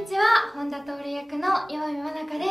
にちは。本田徹役の岩見真中です。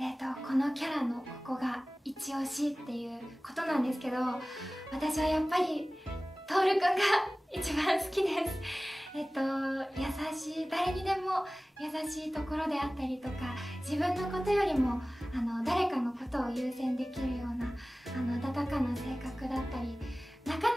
えっ、ー、とこのキャラのここが一押しっていうことなんですけど私はやっぱり徹くんが一番好きです。えっと優しい誰にでも優しいところであったりとか自分のことよりもあの誰かのことを優先できるようなあの温かな性格だったりなかなか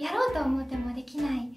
やろうと思ってもできない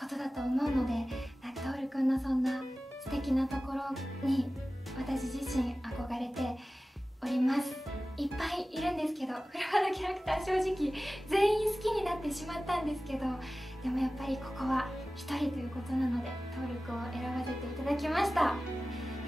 ことだと思うのでなんか徹くんのそんな素敵なところに私自身憧れております。いっぱいいるんですけどフラワーのキャラクター正直全員好きになってしまったんですけどでもやっぱりここは1人ということなので登録を選ばせていただきました。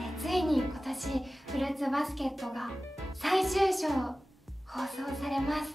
えついに今年フルーツバスケットが最終章放送されます。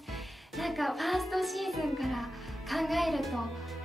なんかファーストシーズンから考えると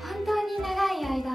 本当に長い間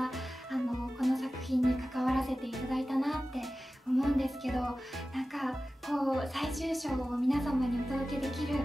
どなんかこう最終章を皆様にお届けできる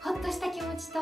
ほっとした気持ちと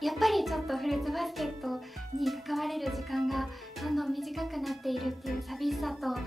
やっぱりちょっとフルーツバスケットに関われる時間がどんどん短くなっているっていう寂しさと終わ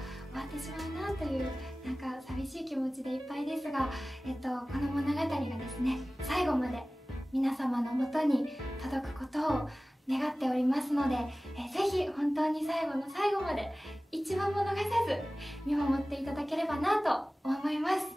ってしまうなというなんか寂しい気持ちでいっぱいですが、えっと、この物語がです。ね最後まで皆様のもとに届くことを願っておりますので、えー、ぜひ本当に最後の最後まで一番も逃さず見守っていただければなと思います。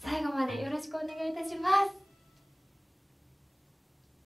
最後までよろしくお願いいたします。